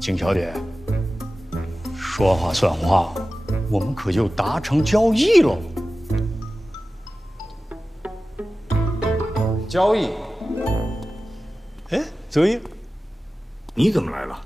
景小姐，说话算话，我们可就达成交易喽。交易？哎，泽英，你怎么来了？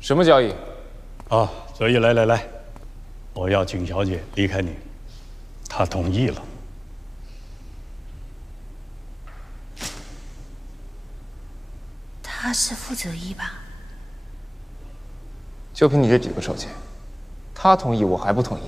什么交易？啊，泽一，来来来，我要景小姐离开你，她同意了。他是傅泽一吧？就凭你这几个臭钱，他同意我还不同意？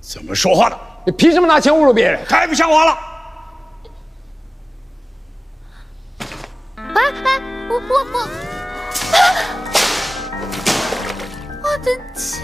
怎么说话的？你凭什么拿钱侮辱别人？太不像话了！哎哎，我我我，我的钱！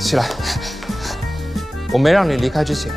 起来！我没让你离开之前，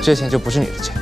这钱就不是你的钱。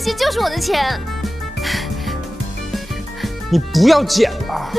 不，那些就是我的钱。你不要捡了！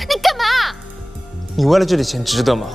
你干嘛？你为了这点钱值得吗？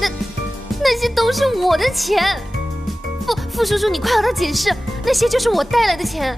那那些都是我的钱。傅傅叔叔，你快和他解释，那些就是我带来的钱。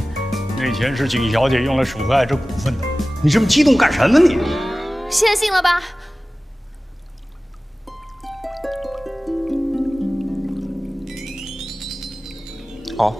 那钱是景小姐用来赎回爱之股份的，你这么激动干什么你？现在信了吧？好，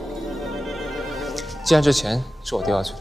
既然这钱是我丢下去的，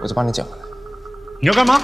我就帮你捡回来。你要干嘛？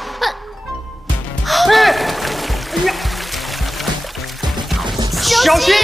哎！哎呀！小心！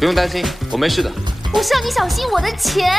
不用担心，我没事的。我是让你小心我的钱。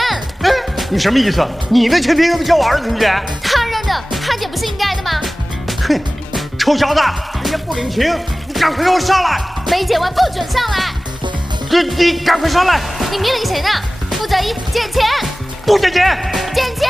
哎，你什么意思？你的钱凭什么叫我儿子捡？他扔的，他捡不是应该的吗？哼，臭小子，人家不领情，你赶快给我上来！没捡完不准上来！你你赶快上来！你命令谁呢？傅泽一捡钱，不捡钱，捡钱，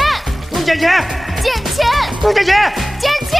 不捡钱，捡钱，不捡钱，捡钱！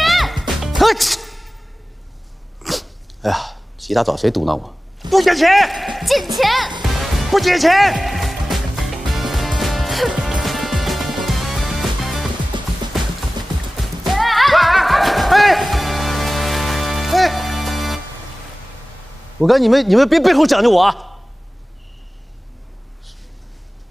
哎呀，一大早谁嘟囔我？不捡钱，捡钱，不捡钱！哎哎！我跟你们，你们别背后讲究我啊！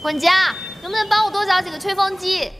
管家，能不能帮我多找几个吹风机？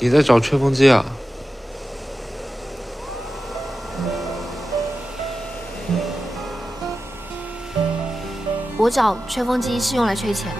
你在找吹风机啊？我找吹风机是用来吹钱，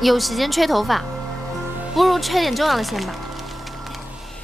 有时间吹头发，不如吹点重要的先吧。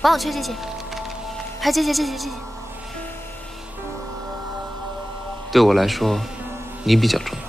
帮我吹这些，还这些这些这些。对我来说，你比较重要。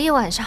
一晚上，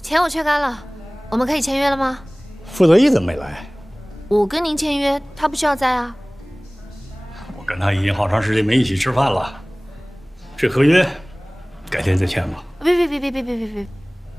钱我缺干了，我们可以签约了吗？傅德义怎么没来？我跟您签约，他不需要在啊。我跟他已经好长时间没一起吃饭了，这合约改天再签吧。别别别别别别别别，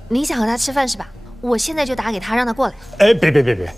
你想和他吃饭是吧？我现在就打给他，让他过来。哎，别别别别，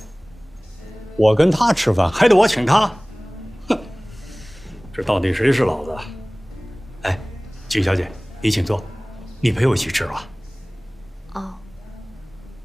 我跟他吃饭还得我请他？哼，这到底谁是老子？哎，景小姐，你请坐，你陪我一起吃吧。哦，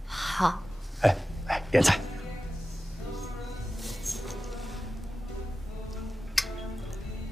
好。哎哎，点菜。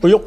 哎呦，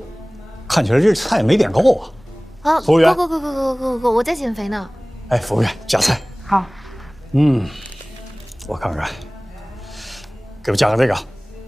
看起来这菜没点够啊！啊，服务员够够够够够够够，我在减肥呢。哎，服务员加菜。好，嗯，我看看，给我加个这个。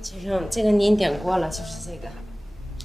先生，这个您点过了，就是这个，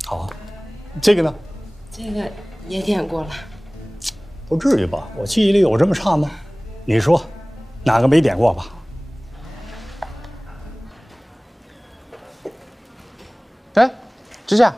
好，这个呢？这个也点过了。不至于吧？我记忆力有这么差吗？你说，哪个没点过吧？哎，之夏，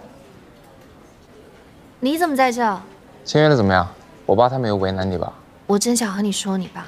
你怎么在这？签约的怎么样？我爸他没有为难你吧？我真想和你说你爸。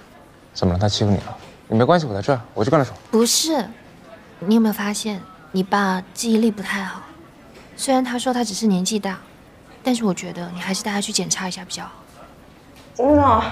怎么了？他欺负你了？你没关系，我在这儿，我去跟他说。不是，你有没有发现你爸记忆力不太好？虽然他说他只是年纪大，但是我觉得你还是带他去检查一下比较好。金总，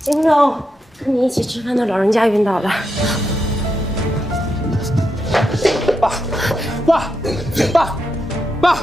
金总，跟你一起吃饭的老人家晕倒了。爸，爸，爸！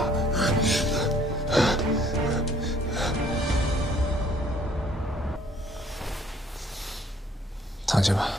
躺下吧。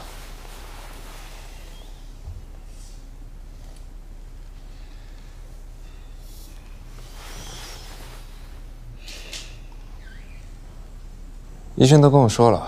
医生都跟我说了，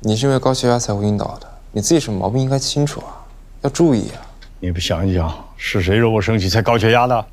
你是因为高血压才会晕倒的，你自己什么毛病应该清楚啊，要注意啊。你不想一想，是谁惹我生气才高血压的？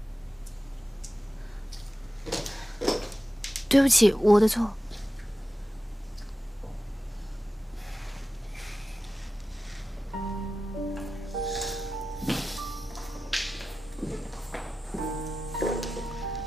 对不起，我的错。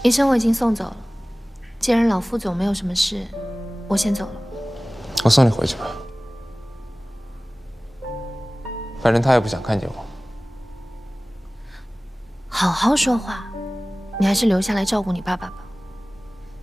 医生，我已经送走了。既然老副总没有什么事，我先走了。我送你回去吧，反正他也不想看见我。好好说话，你还是留下来照顾你爸爸吧。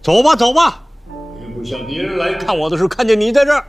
走吧，走吧。又不想别人来看我的时候看见你在这儿，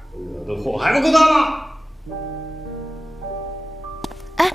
惹的祸还不够大吗？哎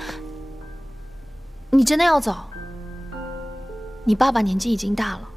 你真的要走？你爸爸年纪已经大了，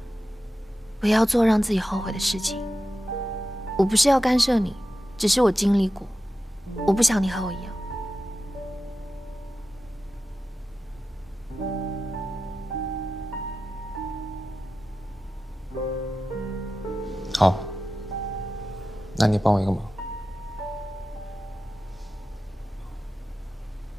不要做让自己后悔的事情。我不是要干涉你，只是我经历过，我不想你和我一样。好，那你帮我一个忙。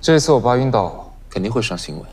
这次我爸晕倒，肯定会上新闻，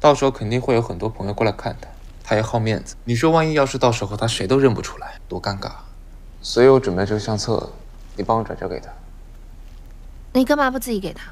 到时候肯定会有很多朋友过来看他。他也好面子，你说万一要是到时候他谁都认不出来，多尴尬。所以我准备这个相册，你帮我转交给他。你干嘛不自己给他？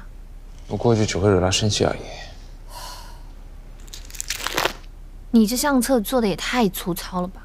我过去只会惹他生气而已。你这相册做的也太粗糙了吧！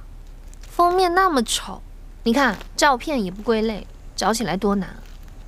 封面那么丑，你看照片也不归类，找起来多难啊！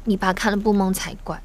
你爸看了不懵才怪。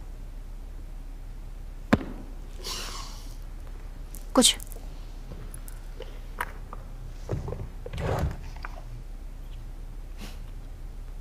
过去。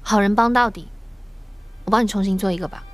好人帮到底，我帮你重新做一个吧。